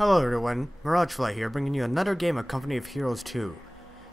Hello everyone, MirageFly here, bringing you another game of Company of Heroes 2.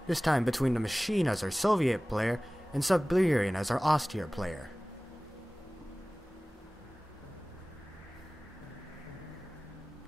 This time between the Machine as our Soviet player and Siberian as our Ostheer player.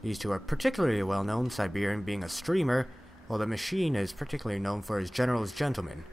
These two are particularly well known, Siberian being a streamer, while the Machine is particularly known for his Generals Gentlemen.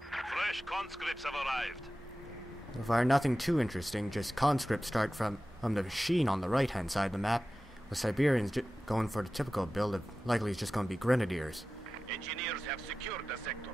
Fresh conscripts have arrived. Far, nothing too interesting, just conscripts start from, from the machine on the right hand side of the map, with Siberians going for the typical build of likely is just going to be grenadiers. Engineers have secured the sector.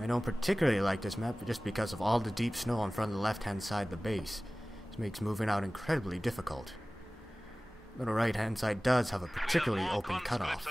I don't particularly like this map just because of all the deep snow on front of the left hand side of the base. This makes moving out incredibly difficult. But the right hand side does have a particularly We have more open cutoff.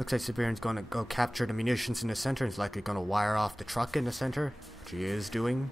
Looks like Siberian's to go capture the munitions in the center and is likely to wire off the truck in the center, which he is doing.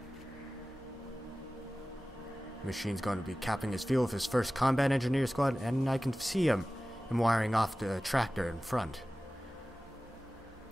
Machine's going to be capping his fuel with his first combat engineer squad, and I can see him, him wiring off the tractor in front.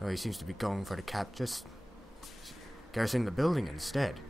Though he seems to be going for the cap, just garrisoning the building instead.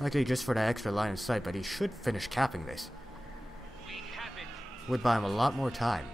Likely just for that extra line of sight, but he should finish capping this would buy him a lot more time.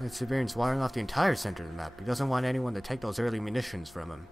And Siberian's wiring off the entire center of the map. He doesn't want anyone to take those early munitions from him.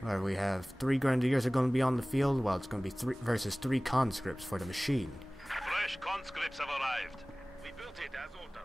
Where we have three grenadiers are going to be on the field, while it's going to be three versus three conscripts for the machine. Fresh conscripts have arrived. We built it as ordered.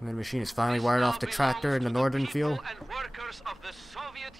And the machine is finally wired off the tractor in the northern field,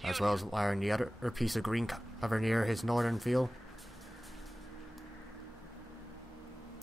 as well as wiring the other piece of green cover near his northern field.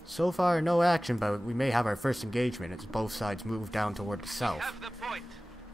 So far, no action, but we may have our first engagement as both sides move down toward the south.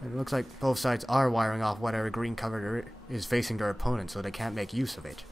It looks like both sides are wiring off whatever green cover is facing their opponent, so they can't make use of it.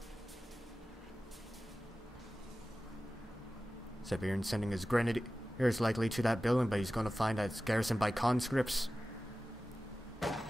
Siberian sending his grenadiers likely to that building, but he's going to find that it's garrisoned by conscripts.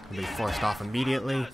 He'll be forced off immediately.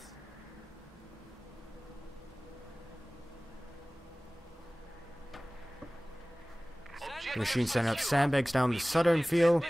The machine sending up sandbags down the southern field,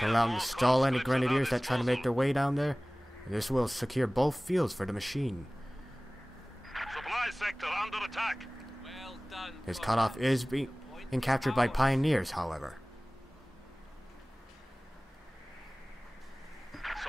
allowing to stall any grenadiers that try to make their way down there. This will secure both fields for the machine. Supply sector under attack. His cutoff is being captured by pioneers, however.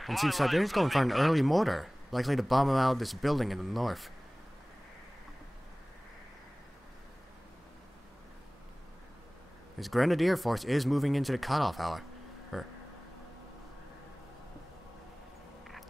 And seems Siberian's going for an early mortar, likely to bomb him out of this building in the north. His grenadier force is moving into the cutoff, hour.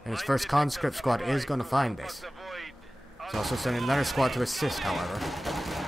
And his first conscript squad is going to find this. He's also sending another squad to assist, however.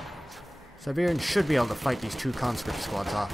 Siberian should be able to fight these two conscript squads off.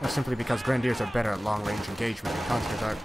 That's simply because grenadiers are better at long-range engagement than conscripts are.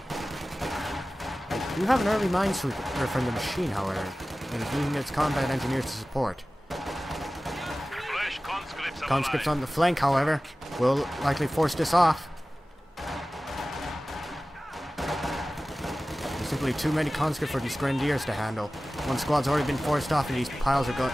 They do have an early minesweeper from the machine, however, and is using its combat engineers to support. Conscripts Conscripts on the flank, however, will likely force this off. There's simply too many conscripts for these grenadiers to handle. One squad's already been forced off, and these piles are going.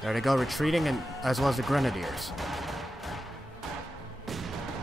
There they go, retreating, and as well as the grenadiers.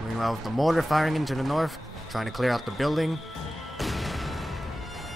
Meanwhile, with the mortar firing into the north, trying to clear out the building.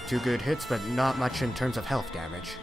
Two good hits, but not much in terms of health damage.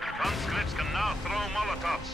Conscripts can now throw molotovs.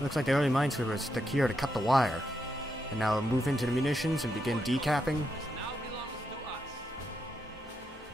Looks like the early minesweeper is secure to cut the wire. And now move into the munitions and begin decapping.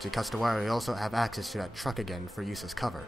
To wire, also have access to that truck again for use as cover.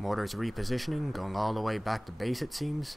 Mortar's repositioning, going all the way back to base it seems.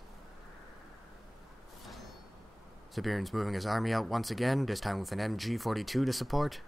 Siberian's moving his army out once again, this time with an MG-42 to support.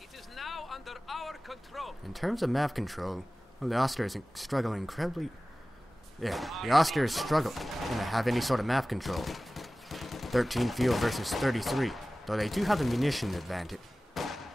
It is now under our control. In terms of map control, well, the Ostheer is struggling incredibly. Yeah, the Ostheer is struggling to have any sort of map control. 13 field versus 33, though they do have the munition advantage.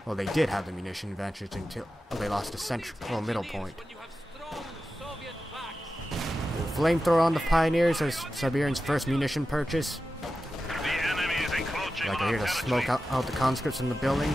Well, they did have the munition advantage until well, they lost the central middle point. When you have strong Soviet backs. Flamethrower on the Pioneers as Siberian's first munition purchase. The Like I hear the smoke out, out the conscripts in the building.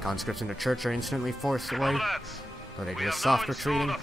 Conscripts in the church are instantly forced away, though they do a soft retreating.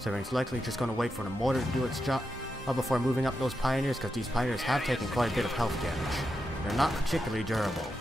Siberian's likely just going to wait for the mortar to do its job uh, before moving up those pioneers, because these pioneers have taken quite a bit of health damage. They're not particularly durable.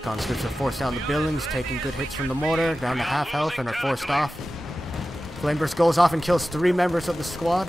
Conscripts are forced down the buildings, taking good hits from the mortar, down to half health, and are forced off. Flameburst goes off and kills three members of the squad.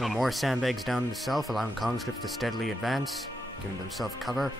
No more sandbags down in the south, allowing conscripts to steadily advance, giving themselves cover.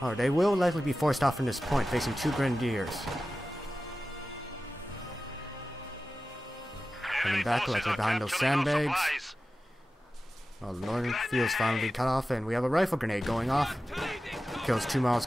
Oh, they will likely be forced off from this point, facing two grenadiers. Coming back likely behind those sandbags. Well, the northern field's finally cut off, and we have a rifle grenade going off. Kills two miles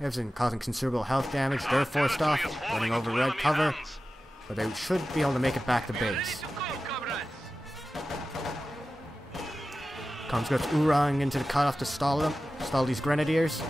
and causing considerable health damage. They're forced off, running over red cover, but they should be able to make it back to base. Conscripts oorahing into the cutoff to stall them, stall these grenadiers.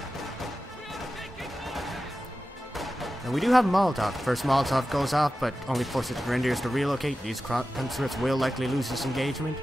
And we do have Molotov. First Molotov goes off, but only forces the grenadiers to relocate. These conscripts will likely lose this engagement.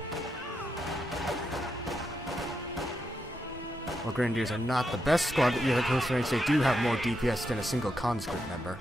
While grenadiers are not the best squad, you have close range, they do have more DPS than a single conscript member.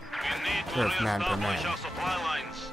To man per man. our supply lines.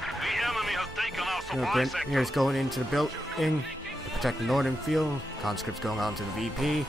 The enemy has taken our You know, grenadiers going into the building to protect field. Conscripts going on to the VP.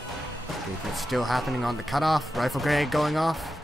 It's still happening on the cutoff. Rifle grenade going off.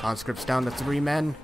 Conscripts down to three men.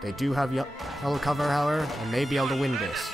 They do have ye- yellow cover, however, and may be able to win this.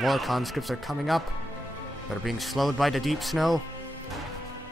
More conscripts are coming up, but are being slowed by the deep snow.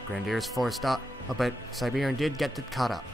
Grenadiers forced up, but Siberian did get the cut up.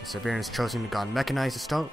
The Siberians chosen to go on mechanized assault,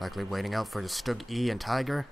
likely waiting out for the Stug E and Tiger,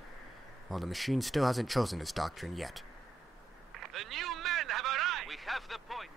while the machine still hasn't chosen its doctrine yet. The new men have arrived! We have the point.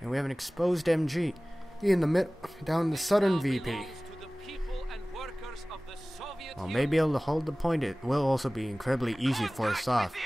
And we have an exposed MG in the mid down the southern VP. belongs to the people and workers of the Soviet While Union. may be able to hold the point, it will also be incredibly easy for us off. The!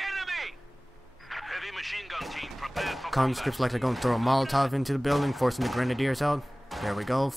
Heavy machine gun team Conscripts going to throw a Molotov into the building, forcing the Grenadiers out. There we go.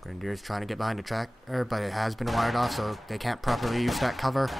Grenadiers trying to get behind the tractor, er, but it has been wired off, so they can't properly use that cover.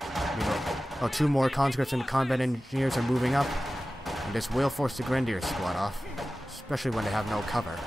You know, oh, two more conscripts and combat engineers are moving up, and this will force the Grenadier squad off, especially when they have no cover.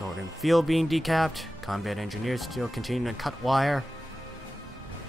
Northern field being decapped, combat engineers still continuing to cut wire.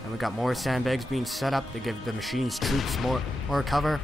And we got more sandbags being set up to give the machine's troops more, more cover.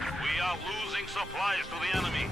We are losing supplies to the enemy.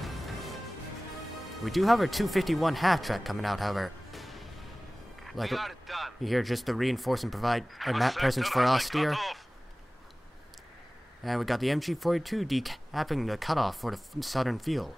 We do have our 251 half track coming out, however. Like, We you hear just to reinforce and provide a map presence for Ostheer. And we got the MG42 decapping the cutoff for the f- southern field.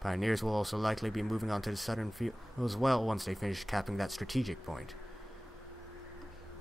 Pioneers will also likely be moving on to the southern field as well once they finish capping that strategic point.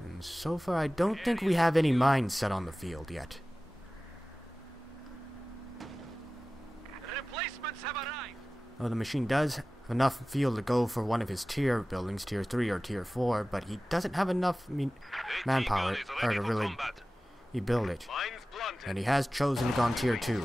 And so far, I don't think we have any mines set on the field yet. Replacements have arrived. Oh, the machine does have enough fuel to go for one of his tier buildings, tier 3 or tier 4, but he doesn't have enough mean, manpower or to really he build it. And he has chosen to go on tier 2.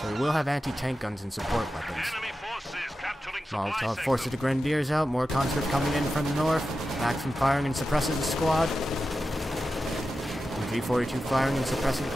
So he will have anti-tank guns and support weapons. Enemy forces capturing supply Molotov forces the Grenadiers out, more conscripts coming in from the north. Maxim firing and suppresses the squad. G42 firing and suppressing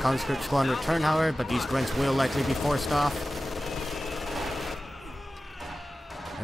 conscripts squad in return, however, but these Grents will likely be forced off.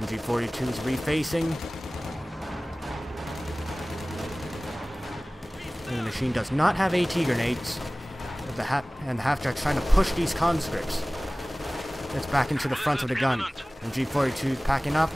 MG42 is refacing. And the machine does not have AT grenades. The and the half-track's trying to push these conscripts. Gets back into the front of the gun. MG42 is packing up.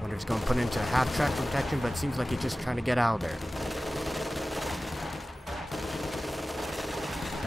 Wonder if he's going to put into half-track protection, but it seems like he's just trying to get out of there.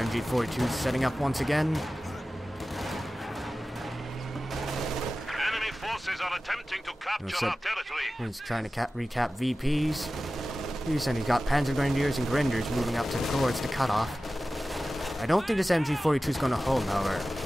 MG42 is setting up once again. Enemy forces are attempting to capture our territory. He's trying to cap recap VPs. He's and he's got Panzer Grenadiers and Grinders moving up to the towards the cutoff. I don't think this MG42 is going to hold, however.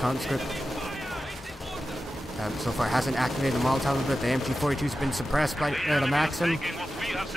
Conscript Um, so far hasn't activated the Molotov, but the MG42's been suppressed by uh, the Maxim. Taking what we have.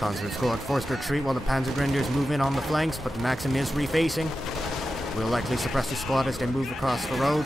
Conscript squad forced retreat while the Panzer Grenadiers move in on the flanks, but the Maxim is refacing. We'll likely suppress the squad as they move across the road.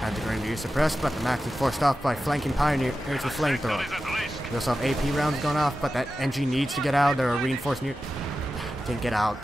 Panzer Grenadiers suppressed, but the Maxim forced off by flanking Pioneers with flamethrower. Is at risk. We also have AP rounds going off, but that NG needs to get out. There are reinforced near. Didn't get out.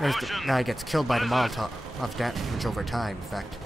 There's the guy gets killed by the Molotov of damage over time effect.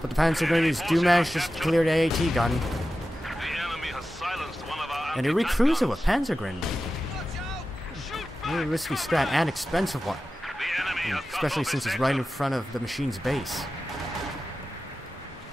But the Panzer Grenadiers do manage to clear the AT gun, The enemy has silenced one of our and recruits it with Panzer Grenadiers. Really risky strat and expensive one, The enemy has cut especially since its right in front of the machine's base.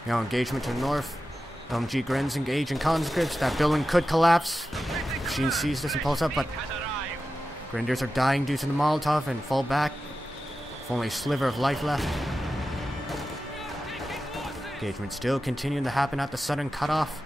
Now engagement to the north. LMG Grens engage in conscripts. That building could collapse. Machine sees this and pulls up, but Grenadiers are dying due to the Molotov and fall back. With only a sliver of life left. Engagement still continuing to happen at the southern cutoff.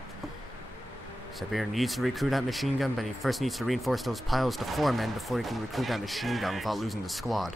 Sabir needs to recruit that machine gun, but he first needs to reinforce those piles to four men before he can recruit that machine gun without losing the squad.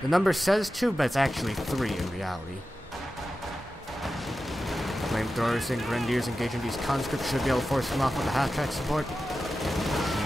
The number says two, but it's actually three in reality. Flamethrowers and Grenadiers engaging these conscripts should be able to force them off with the half-track support.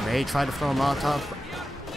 May try to throw a Molotov,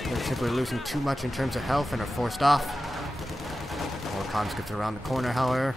they're simply losing too much in terms of health and are forced off. More conscripts around the corner, however.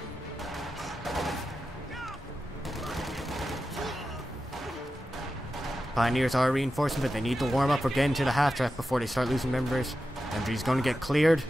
Pioneers are reinforcing, but they need to warm up or get into the half-track before they start losing members. MG's going to get cleared.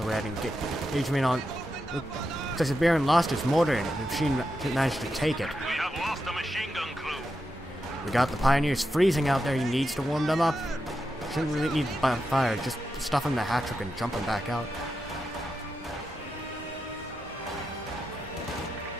Ahead and get engagement on. Because the Baron lost his mortar and the machine ma- managed to take it. We have lost a machine gun crew. We got the Pioneers freezing out there. He needs to warm them up. Shouldn't really need to fire. Just stuff him the hat trick and jump him back out.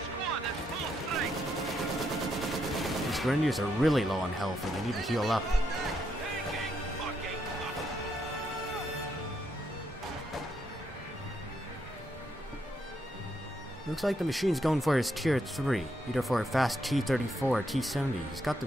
Squad at full strength. These Grenadiers are really low on health and they need to heal up. Looks like the machine's going for his tier 3, either for a fast T-34 or T-70. He's got the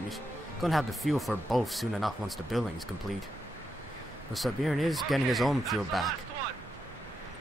gonna have the fuel for both soon enough once the building's complete. The Siberian is getting his own fuel back.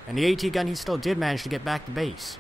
And the AT gun he still did manage to get back to base.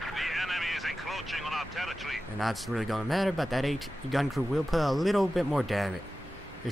The enemy is encroaching on our territory. And that's really gonna matter, but that AT gun crew will put a little bit more damage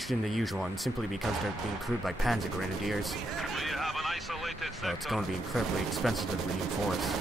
than the usual one, simply because they're being crewed by Panzer Grenadiers. We have an isolated sector. So it's going to be incredibly expensive to reinforce.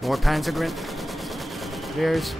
More Panzer Grenadiers.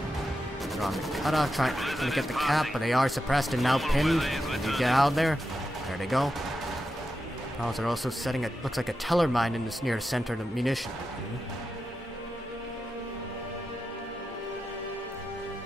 They're on the cutoff, trying to get the cap, but they are suppressed and now pinned. When you get out of there, there they go. Oh, they're also setting a looks like a teller mine in this near the center of the munition.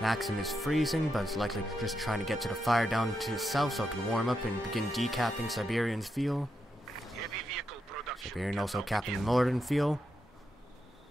Maxim is freezing, but is likely just trying to get to the fire down to the south so it can warm up and begin decapping Siberian's fuel. Heavy vehicle Siberian also Captain fuel.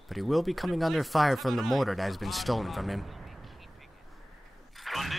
But he will be coming under fire from the mortar that has been stolen from him.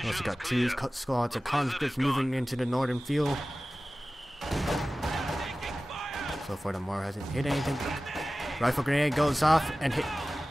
We also got two squads of conscripts moving into the northern field. So far, the Moor hasn't hit anything. Rifle grenade goes off and hit,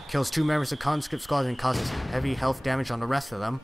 kills two members of conscript squad and causes heavy health damage on the rest of them.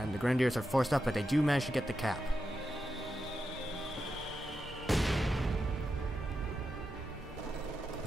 And the grenadiers are forced up, but they do manage to get the cap.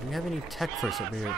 Do we have any tech for Siberia?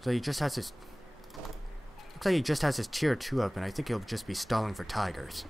So he just has his Looks like he just has his tier 2 up, and I think he'll just be stalling for tigers.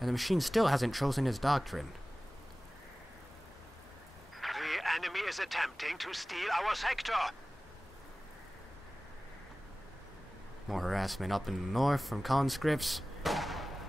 And the machine still hasn't chosen his doctrine. The enemy is attempting to steal our sector. More harassment up in the north from conscripts.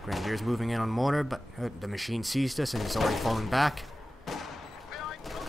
Grenadiers moving in on mortar, but uh, the machine seized us and is already falling back.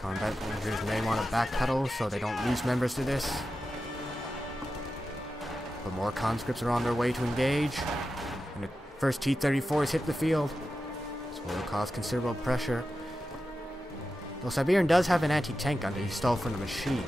Combat Rangers may want to backpedal so they don't lose members to this. But more conscripts are on their way to engage. And the first T-34s hit the field. So it'll cause considerable pressure. Though Siberian does have an anti-tank gun that he from the machine.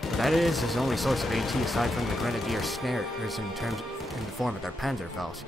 But that is his only source of AT aside from the Grenadier snares in terms in the form of their Panzerfaust.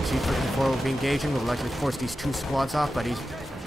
The T-34 will be engaging, will likely force these two squads off, but he's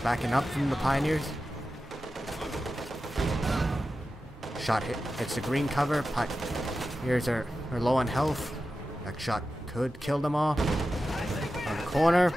backing up from the Pioneers. Shot hit, hits the green cover, Pioneers are, are low on health. That shot could kill them all. On the corner.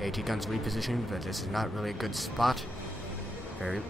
AT guns repositioned, but this is not really a good spot. Very.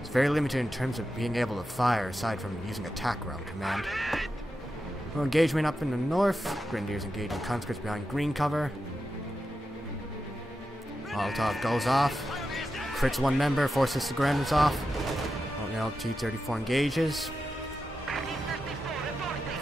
It's very limited in terms of being able to fire, aside from using attack round command. Engagement up in the north. Grenadiers engaging conscripts behind green cover. Molotov goes off. Crits one member, forces the Grandins off. Oh, now T-34 engages.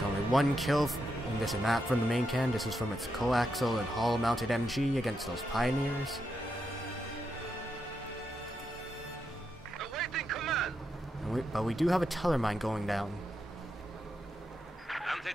Only one kill and this is not from the main can. This is from its coaxial and hull-mounted MG against those pioneers. We, but we do have a teller mine going down.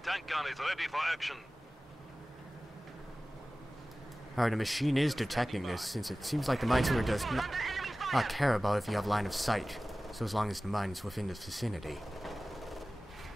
Anti-tank gun is ready for action. However, the machine is detecting this, since it seems like the minesweeper does not, not care about if you have line of sight, so as long as the mine is within the vicinity.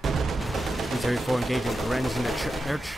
T-34 engaging Grenz in the church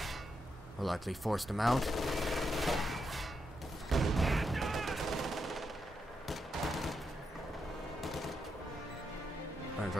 will likely force them out.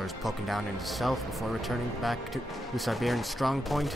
Is poking down into the south before returning back to the Siberian strong point.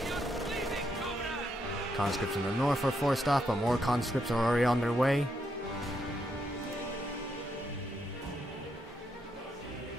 Conscripts in the north are forced off, but more conscripts are already on their way.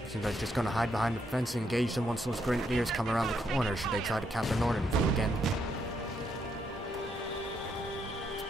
Seems like just gonna hide behind the fence and engage them once those grenadiers come around the corner should they try to the northern foe again.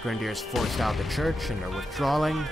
Grenadiers forced out the church and they're withdrawing.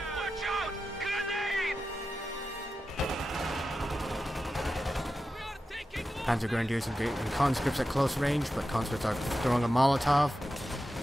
Panzer Grenadiers and, conscripts at close range, but conscripts are throwing a Molotov.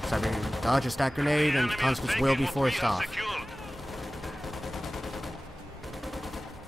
Siberian dodge a stack grenade and conscripts will be forced off.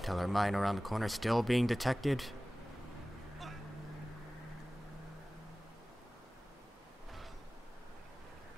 Teller mine around the corner still being detected.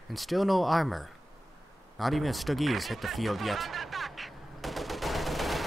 And still no armor. Not even a Stuggy has hit the field yet.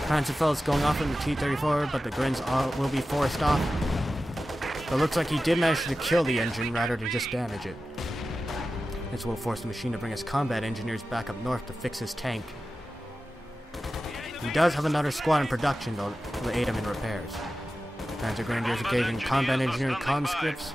Panzerfeld's going off in the T-34, but the Grins will be forced off. But looks like he did manage to kill the engine rather than just damage it. This will force the machine to bring his combat engineers back up north to fix his tank. He does have another squad in production though to aid him in repairs. Panzer Grenadiers engaging combat engineering conscripts.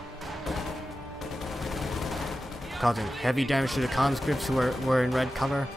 Causing heavy damage to the conscripts who were, were in red cover.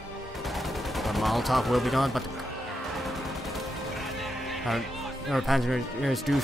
The Molotov will be done, but the uh, our Panzer Grenadiers do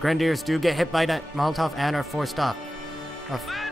Grenadiers do get hit by that Molotov and are forced off.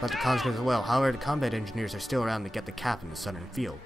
But the conscripts as well. However, the combat engineers are still around to get the cap in the southern field.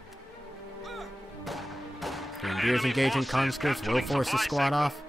Grenadiers engaging conscripts will force the squad off.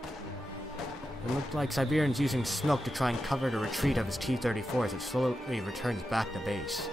It looked like Siberian's using smoke to try and cover the retreat of his T-34 as it slowly returns back to base.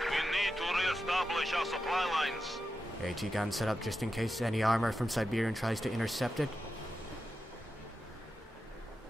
We need to re-establish our supply lines. AT gun set up just in case any armor from Siberian tries to intercept it.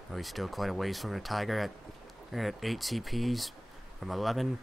Oh, he's still quite a ways from the Tiger at, er, at 8 CPs from 11.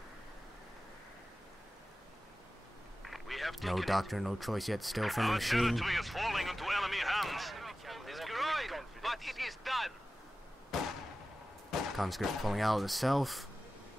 We have No doctor, no choice yet still from the machine. territory is falling into enemy hands. It's but it is done. Conscript pulling out of the self.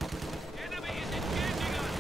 Enemy is engaging us.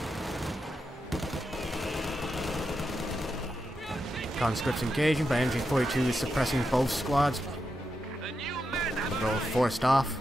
Conscripts engaging, but MG42 is suppressing both squads. Roll forced off.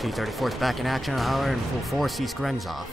T-34 is back in action, however, and will force these Grens off.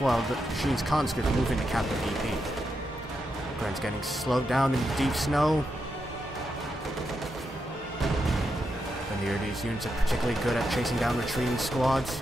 While the machine's conscripts move into Captain VP. Gren's getting slowed down in deep snow. The these units are particularly good at chasing down retreating squads.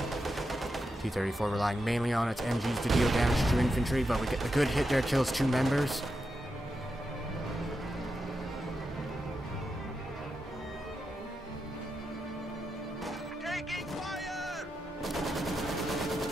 T-34 relying mainly on its MGs to deal damage to infantry, but we get a good hit there, kills two members.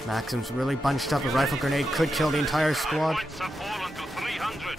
Maxim's really bunched up. A rifle grenade could kill the entire squad. Points have fallen to 300.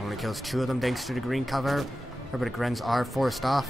Only kills two of them thanks to the green cover. But the Grens are forced off.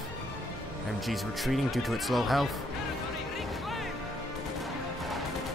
MG's retreating due to its low health.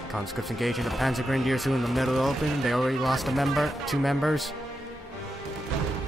Conscripts engaging the Panzer Grenadiers who in the middle open. They already lost a member, two members.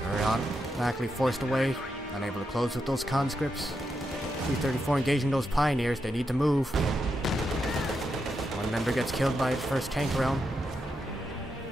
They're automatically forced away, unable to close with those conscripts. T-34 engaging those pioneers. They need to move. One member gets killed by its first tank round.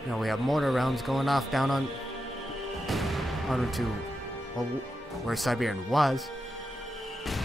Now we have mortar rounds going off down on onto well, where Siberian was.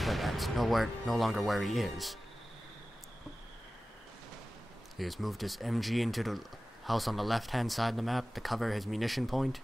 but that's nowhere, no longer where he is. He has moved his MG into the house on the left-hand side of the map to cover his munition point.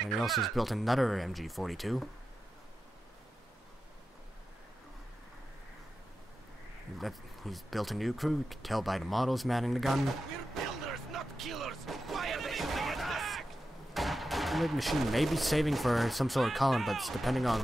And he also has built another MG42. That, he's built a new crew, you can tell by the models manning the gun. We're builders, not killers. Why are they shooting at us? The Rig machine may be saving for some sort of column, but it's depending on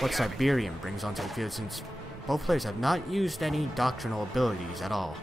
what Siberian brings onto the field since both players have not used any doctrinal abilities at all.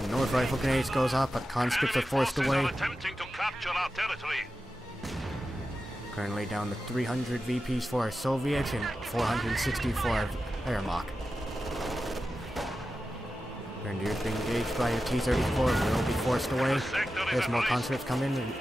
The North Rifle Grenades goes off, but conscripts are forced away. attempting to capture our territory. Currently down to 300 VPs for our Soviet and 460 for our Wehrmacht. Grenadiers being engaged by a T-34 will be forced away. There's more conscripts coming in and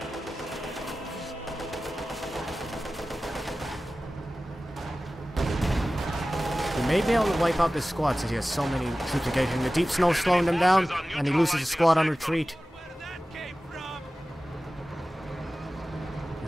He may be able to wipe out this squad since he has so many troops engaged engaging. The deep snow slowing them down, and he loses his squad on retreat. Where that came from?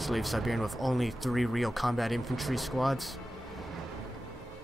This leaves Siberian with only three real combat infantry squads.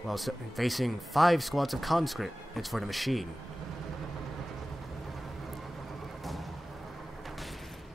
While facing five squads of conscript, it's for the machine.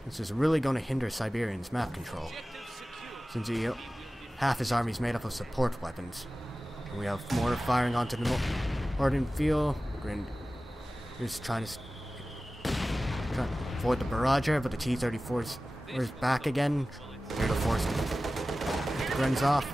This is really going to hinder Siberian's map control, since he, half his army is made up of support weapons. And we have mortar firing onto the northern field. Grind is trying to trying to avoid the barrage here, but the T-34 is back again. Here to force Gren's off.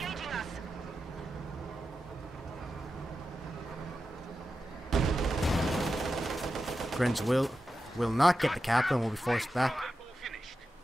Gren's will will not get the cap and will be forced back.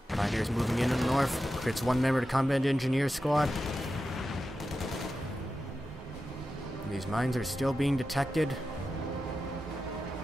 Pioneers moving in in the north. Crits one member to combat engineer squad. These mines are still being detected,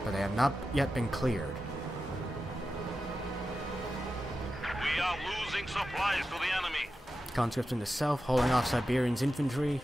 but they have not yet been cleared. Supplies to the enemy. Conscripts in the south holding off Siberian's infantry.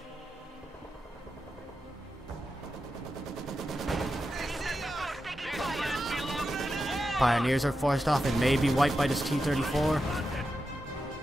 Pioneers are forced off and may be wiped by this T-34.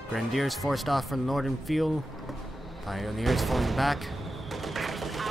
Grenadiers forced off from the northern field. Pioneers falling back.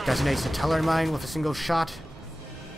Designates the Teller mine with a single shot.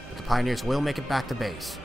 But the Pioneers will make it back to base.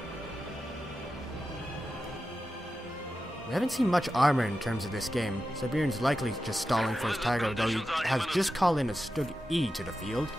We haven't seen much armor in terms of this game. Siberian's likely just stalling for his Tiger, though he has just called in a Stug E to the field.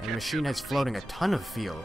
And the machine has floating a ton of fuel.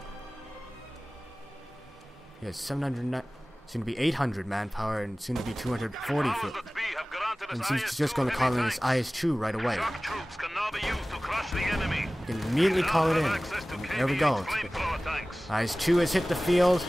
He has 709, soon to be 800 manpower, and soon to be 240 fuel. that be have granted us And he's IS-2 just going to call in his tanks. IS-2 right away. Troops can now be used to crush the enemy. You can immediately call it in. there we go. flamethrower. IS-2 has hit the field.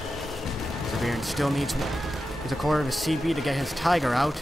Siberian still needs, needs a quarter of a CB to get his Tiger out.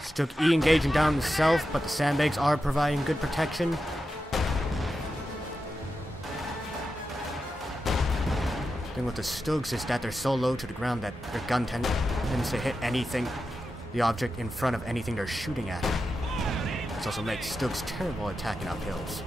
Stug E engaging down south, but the sandbags are providing good protection. thing with the Stugs is that they're so low to the ground that their gun tend- tends to hit anything, the object in front of anything they're shooting at. This also makes Stugs terrible at attacking up hills.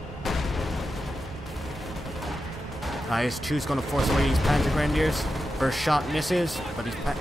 IS-2 is going to force away these Panzer Grenadiers. First shot misses, but he's pa-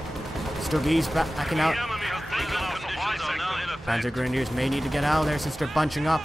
Stuggies ba- backing out. The enemy has taken our supply sector. Panzer Grenadiers may need to get out of there since they're bunching up.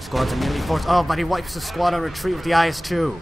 Squad's immediately forced. Oh, but he wipes the squad on retreat with the IS-2.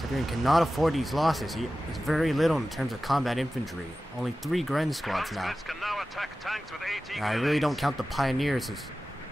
Siberian cannot afford these losses. He is very little in terms of combat infantry. Only three Gren squads now. Now attack tanks with AT And I really don't count the Pioneers as,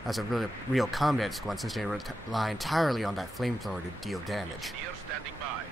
as a really real combat squad since they rely entirely on that flamethrower to deal damage. Here standing by.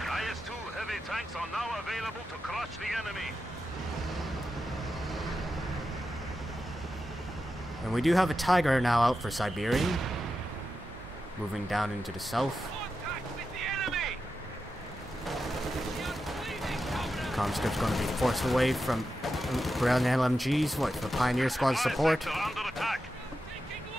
IS-2 heavy tanks are now available to crush the enemy. And we do have a Tiger now out for Siberian. Moving down into the south. Contact with the enemy! You're bleeding, Comrade! Comscript's going to be forced away from ground LMGs, What for Pioneer Squad support.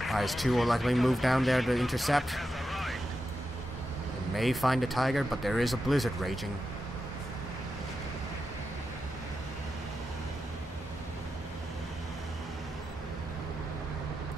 IS-2 will likely move down there to intercept. They may find a tiger, but there is a blizzard raging.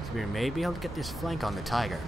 So we may be able to get this flank on the tiger.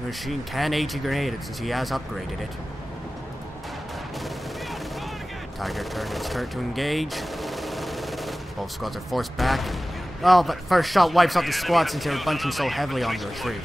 The machine can AT grenade it since he has upgraded it. Tiger turned its turret to engage. Both squads are forced back. Oh, but first shot wipes out the squad since they were bunching so heavily on the retreat.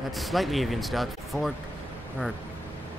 That's slightly evens out. Four, or,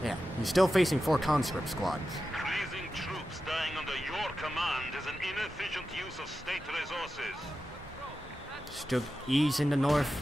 yeah, he's still facing four conscript squads. Freezing troops dying under your command is an inefficient use of state resources. Still ease in the north.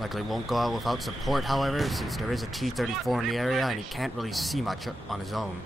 Likely won't go out without support, however, since there is a T-34 in the area and he can't really see much on his own.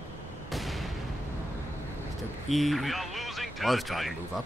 E are losing was trying to move up.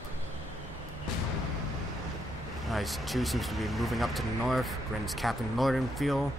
Nice 2 seems to be moving up to the north. Grin's Captain northern field.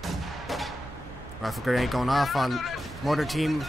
Rifle grenade going off on mortar team.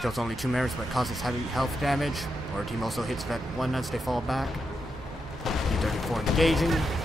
Kills only two members but causes heavy health damage. Mortar team also hits vet 1 as they fall back. T-34 engaging.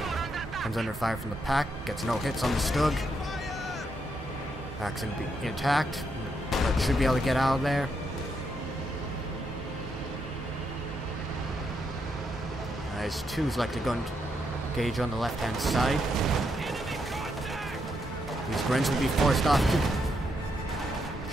Comes under fire from the pack. Gets no hits on the Stug. Pack's in being attacked. But should be able to get out of there. Nice two's like the gun gauge on the left hand side. These grins will be forced off.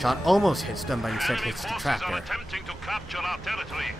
Shot almost hits them, but instead hits the tractor. attempting to capture our territory.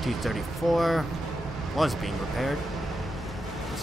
T-34 was being repaired.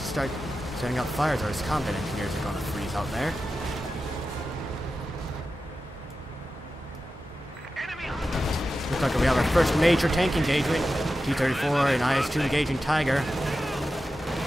Start setting out fires or his combat engineers are gonna freeze out there. Looks like we have our first major tank engagement. T-34 and IS-2 engaging Tiger.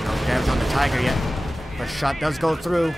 No damage on the Tiger yet. But shot does go through.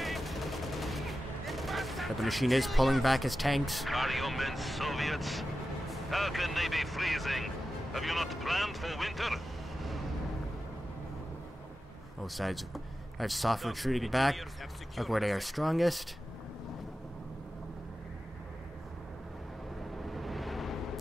But the machine is pulling back his tanks. Soviets? How can they be Both sides have soft retreating back, like where they are strongest.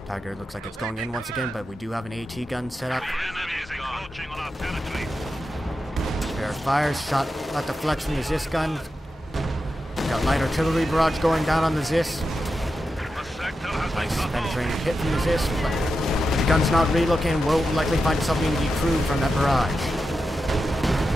Tiger looks like it's going in once again, but we do have an AT gun set up. Spare enemy is encroaching on our territory. Pair of fires, shot at the flex from the Zis gun. Got light artillery barrage going down on the Zis. The sector has been Nice penetrating hit from the Zis, but the gun's not relocating, will likely find something to decrewed from that barrage.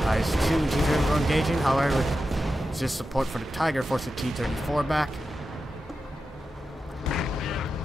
Eyes 2 and T-34 engaging, however, Zis support for the Tiger forced the T-34 back.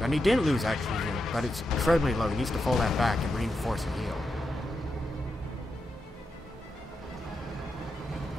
And he didn't lose actually, but it's incredibly low. He needs to fall that back and reinforce and heal.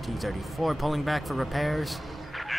T-34 pulling back for repairs.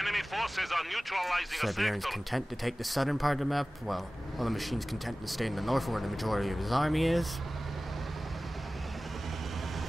Enemy forces are neutralizing Siberian's content to take the southern part of the map, well, while the machine's content to stay in the north where the majority of his army is.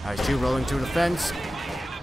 IS-2 rolling through the fence.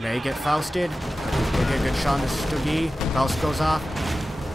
May get Fausted, he'll get a good shot on the Stuggy. Faust goes off,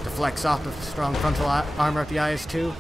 deflects off the strong frontal armor of the IS-2.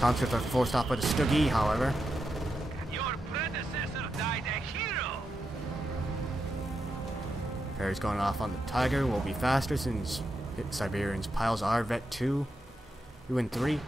Conscripts are forced off by the Stuggy, however. Your predecessor died a hero. Perry's going off on the Tiger will be faster since Siberian's piles are Vet 2. You win 3.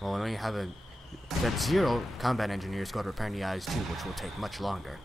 Well, we only have a Vet 0 combat engineer squad repairing the IS-2, which will take much longer.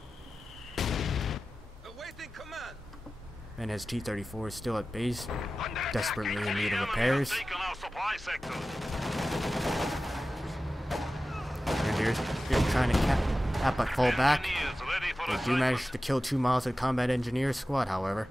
Awaiting command. And his T-34 is still at base, desperately in need of repairs. has taken our. Engineers are trying to cap, cap but fall back. Engineers They do manage to kill two miles of combat engineer squad, however.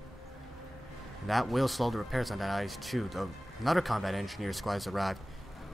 That will slow the repairs on that IS-2, though another combat engineer squad has arrived.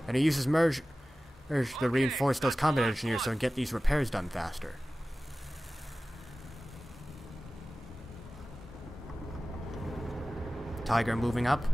And it uses merge, merge to reinforce those combat engineers so and get these repairs done faster. Tiger moving up.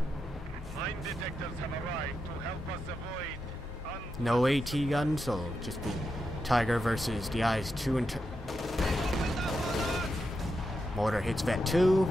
Mine detectors have arrived to help us avoid No AT gun, so just be Tiger versus the IS-2 and... T- Mortar hits Vet 2.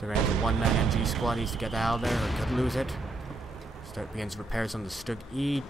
So ran the one-man MG squad needs to get out of there or could lose it. Start begins repairs on the Stug E.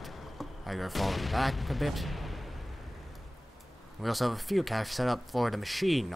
Tiger falling back a bit. We also have a fuel cache set up for the machine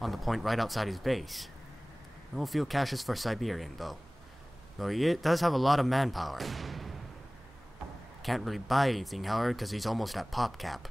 on the point right outside his base. No fuel caches for Siberian though. Though he does have a lot of manpower. Can't really buy anything, however, because he's almost at pop cap.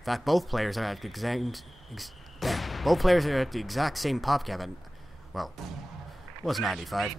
In fact, both players are at the exact, ex, both players are at the exact same pop cap, well, was 95.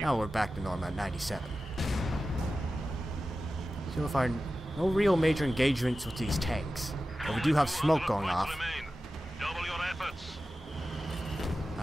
Now we're back to normal at 97. So far, no real major engagements with these tanks. But we do have smoke going off. Your.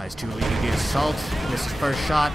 IS-2 leading the assault. Misses first shot.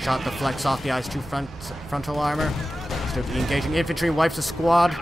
Shot deflects off the IS-2 front frontal armor. Stogie engaging infantry, wipes the squad.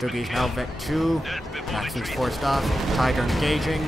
Been now. Vet 2. Maxim's forced off. Tiger engaging.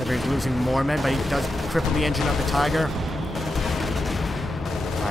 Everyone's losing more men, but he does cripple the engine of the Tiger.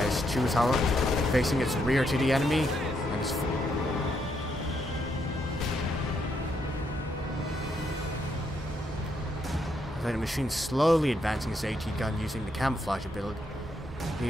IS-2 is however facing its rear to the enemy. And is The machine slowly advancing his AT gun using the camouflage ability,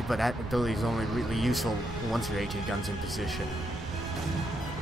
but that ability is only really useful once your AT gun's in position.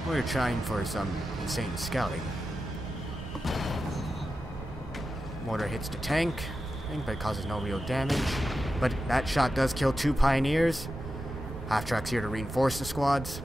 We're trying for some insane scouting. Mortar hits the tank, I think, but it causes no real damage. But that shot does kill two pioneers. Half track's here to reinforce the squads.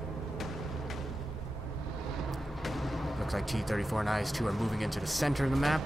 Looks like T-34 and IS-2 are moving into the center of the map.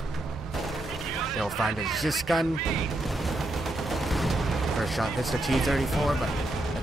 They'll find a Zis gun. First shot hits the T-34, but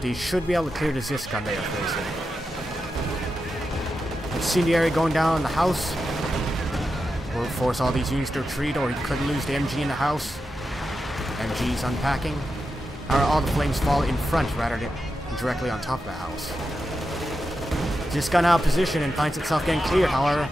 these should be able to clear the Zis gun they are facing. Incendiary going down the house. Will force all these units to retreat, or he could lose the MG in the house. MG's unpacking. Or all the flames fall in front rather than directly on top of the house. Just gun out of position and finds itself getting cleared, however.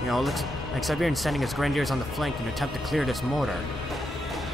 You know, looks like Siberian sending his grenadiers on the flank in an attempt to clear this mortar.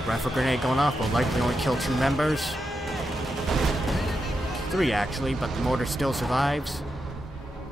Rifle grenade going off will likely only kill two members. Three, actually, but the mortar still survives.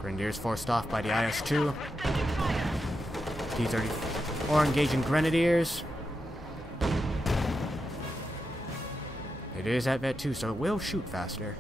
Grenadiers forced off by the IS-2. T-34 engaging grenadiers. It is at Vet 2, so it will shoot faster.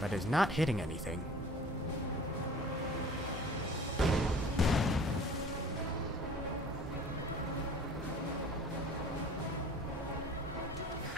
But is not hitting anything.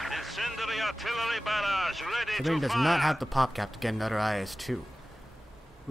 Incendiary artillery barrage ready Sabine does not have the pop cap to get another IS-2.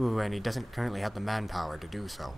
Ooh, and he doesn't currently have the manpower to do so.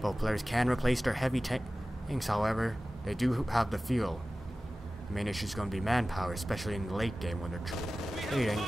Both players can replace their heavy tanks, however, they do have the fuel. The main issue is going to be manpower, especially in the late game when they're trading,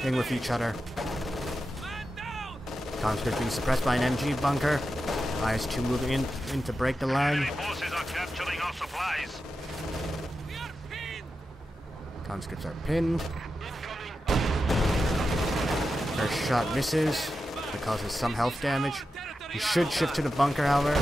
trading with each other. Conscript being suppressed by an MG bunker. IS-2 moving in, in to break the line. Forces are capturing our supplies. We are pinned. Conscripts are pinned. First shot misses. That causes some health damage. He should shift to the bunker, however.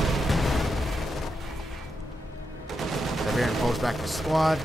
Siberian pulls back the squad.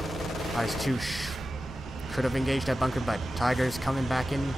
IS-2 sh could have engaged that bunker, but Tiger's coming back in.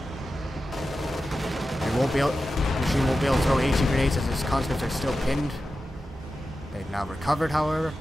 Won't be able, machine won't be able to throw AT grenades as his conscripts are still pinned. They've now recovered, however.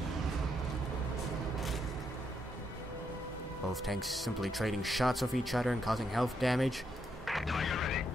Both tanks simply trading shots with each other and causing health damage.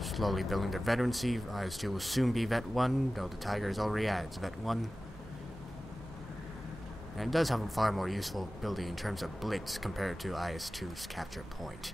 Slowly building their veterancy. IS-2 will soon be Vet 1, though the Tiger is already at its Vet 1. And it does have a far more useful ability in terms of Blitz compared to IS-2's capture point.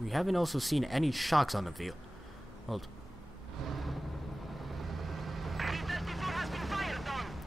We haven't also seen any shocks on the field. Well,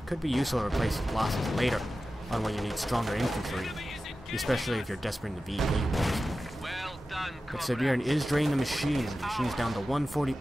could be useful to replace losses later on when you need stronger infantry, especially if you're desperate in the VP wars. Well done, But. Siberian is draining the machine. The machine's down to 142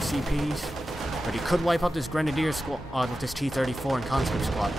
CPs. But he could wipe out this Grenadier squad uh, with his T-34 and Conscript squad.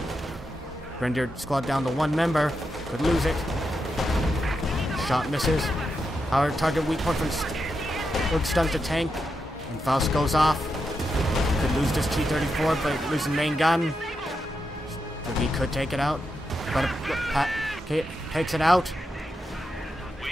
Grenadier squad down to one member. Could lose it. Shot misses. Our target weak point from Hook stuns the tank. And Faust goes off. Could lose this T-34, but losing main gun. Could take it out. But uh, Pak takes it out.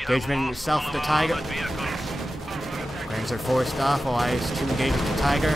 Engagement yourself with the Tiger. Ranks are forced off while IS-2 engages the Tiger.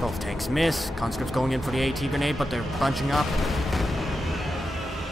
Both tanks miss. Conscripts going in for the AT grenade, but they're bunching up.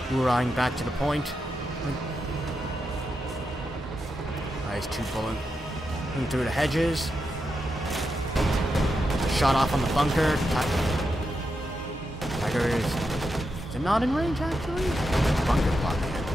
Hoorahing back to the point. IS-2 bullet through the hedges. Shot off on the bunker. Is... Is it not in range, actually? Bunker blocking it.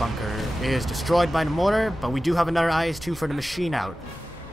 bunker is destroyed by the mortar, but we do have another IS-2 for the machine out.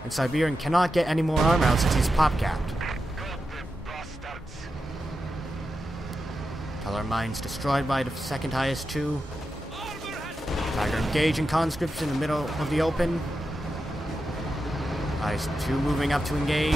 And Siberian cannot get any more armor out since he's pop-capped. Teller mines destroyed by the second IS-2. Tiger engage engaging conscripts in the middle of the open. IS-2 moving up to engage.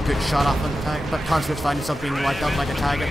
A good shot off on the Tiger, but conscripts find himself being wiped out like a Tiger.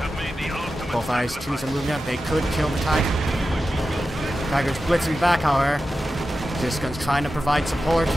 Both IS-2s are moving up. They could kill the Tiger. Tiger's blitzing back, however. This gun's trying to provide support.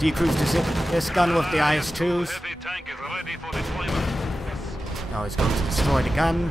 Decrews this, this gun with the IS-2s. Heavy tank is ready for deployment. Now he's going to destroy the gun.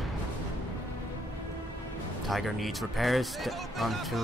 Tiger needs repairs to, onto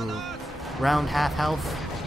round half health.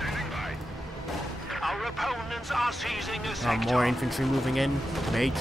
Opponents are seizing a Now sector. more infantry moving in. They,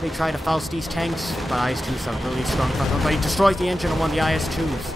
they try to Faust these tanks, but IS-2s have really strong front but he destroys the engine on one of the IS-2s.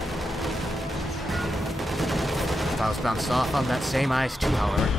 Faust bounced off on that same IS-2, however.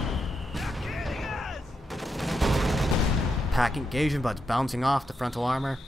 Pak engaging, but it's bouncing off the frontal armor.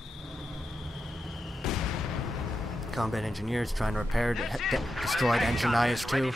Combat engineers trying to repair the de- destroyed engine IS-2,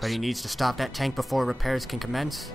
but he needs to stop that tank before repairs can commence.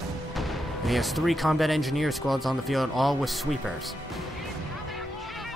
And he has three combat engineer squads on the field, all with sweepers.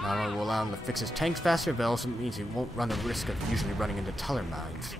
Not only will allow him to fix his tanks faster, but also means he won't run the risk of usually running into Teller mines.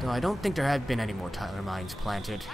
Though I don't think there have been any more Teller mines planted.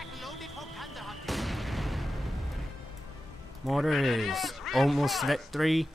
Mortar is almost at three.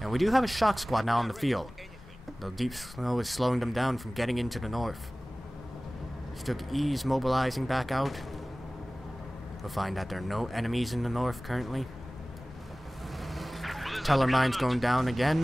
And we do have a shock squad now on the field. Though deep snow is slowing them down from getting into the north. Stug E's mobilizing back out. We'll find that there are no enemies in the north currently. Teller mines going down again.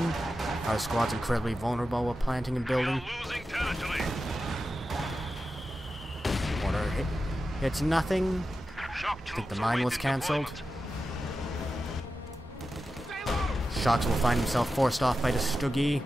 Our squad's incredibly vulnerable while planting and building. Mortar hit, hits nothing. Shock think the mine was cancelled. Shots will find himself forced off by the Stuggy.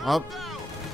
Oh,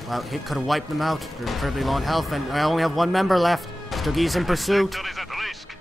well, he could have wiped them out. They're incredibly low on health, and I only have one member left. Stuggy's in pursuit. Sector is at risk.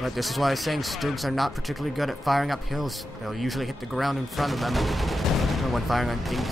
But this is why I was saying Stugs are not particularly good at firing up hills. They'll usually hit the ground in front of them. Or when firing on things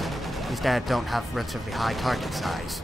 instead don't have relatively high target size.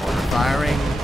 Mortar firing.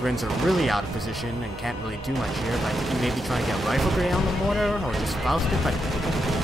Grins are really out of position and can't really do much here, but I think he may be trying to get rifle Grey on the mortar or just Faust it, but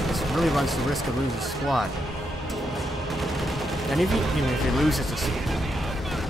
this really runs the risk of losing squad. And if he, even if loses this,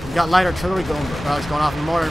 we got light artillery going, barrage going off in the mortar.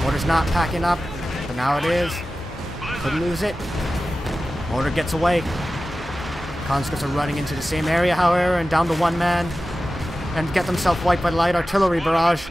Mortar's not packing up, but now it is. Couldn't lose it. Mortar gets away. Conscripts are running into the same area, however, and down to one man. And get themselves wiped by light artillery barrage.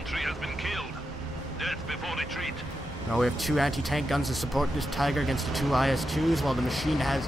Now we have two anti-tank guns to support this Tiger against the two IS-2s, while the machine has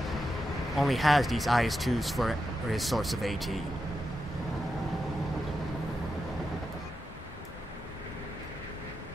only has these IS-2s for, for his source of AT.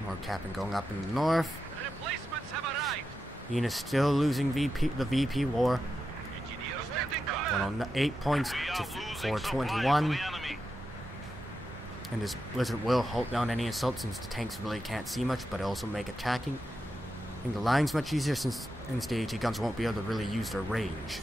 More capping going up in the north. Ian is still losing VP, the VP war. By. 108 points to 421. And this blizzard will halt down any assault since the tanks really can't see much, but also make attacking in the lines much easier since since the AT guns won't be able to really use their range.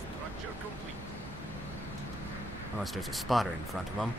Unless there's a spotter in front of them.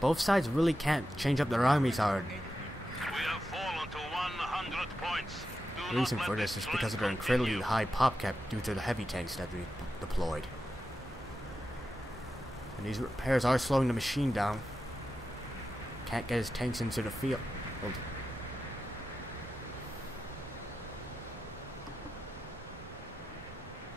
Both sides really can't change up their armies hard. We have fallen to 100 points. Do The reason for this is because of their incredibly high pop cap due to the heavy tanks that we deployed. And these repairs are slowing the machine down. Can't get his tanks into the field. Well,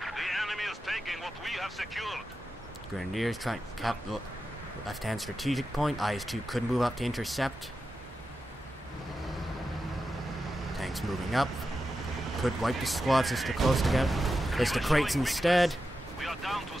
The enemy is taking what we have secured. Grenadiers trying to cap the left-hand strategic point. IS-2 could move up to intercept. Tanks moving up. Could wipe the squad since they're close together. It's the crates instead. We are down to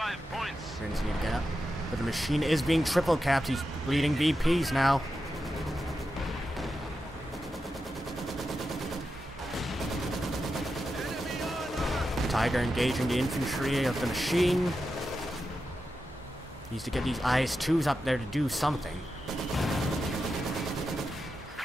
75 points. Grins need to get up. But the machine is being triple capped. He's bleeding VPs now. Tiger engaging the infantry of the machine. Needs to get these IS-2s up there to do something.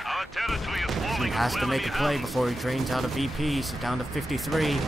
Our territory is He has to make a play before he drains out of VPs. He's down to 53. One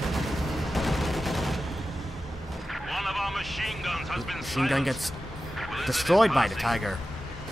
of our machine guns has been Machine gun gets destroyed by the Tiger.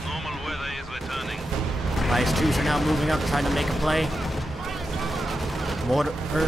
Normal weather is returning. IS-2s are now moving up, trying to make a play. Mortar... Er,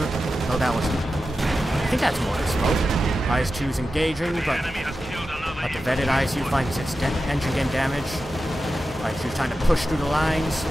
no, that wasn't... I think that's mortar smoke. IS-2's engaging, but, Enemy has killed another but the vetted ISU finds its engine getting damaged. IS-2's trying to push through the lines.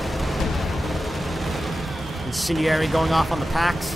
Incendiary going off on the Paks.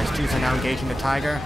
IS-2s are now engaging the Tiger.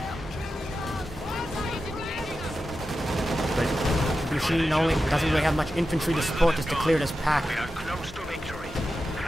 But the machine only doesn't really have much infantry to support this to clear this Pak. We are close to victory.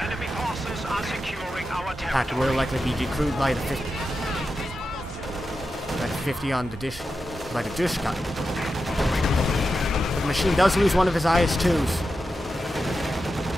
Enemy forces are securing our Pak will likely be decrewed by the 50, by the 50 on the dish, by the dish gun. But the machine does lose one of his IS-2s.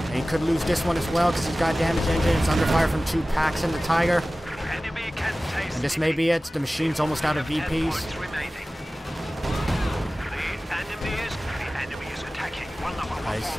And he could lose this one as well because he's got damaged engine. It's under fire from two Paks and the Tiger. Enemy can taste And this may be it. The machine's almost out of VPs.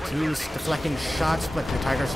Our forward IS-2s buildings. deflecting shots, but the Tiger's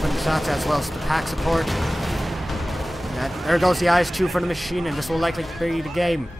putting shots as well as the Pak support. That- there goes the IS-2 for the machine, and this will likely be the game.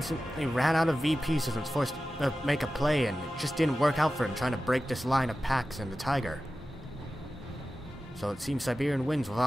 Simply ran out of VPs and was forced to make a play, and it just didn't work out for him trying to break this line of Paks and the Tiger. So it seems Siberian wins with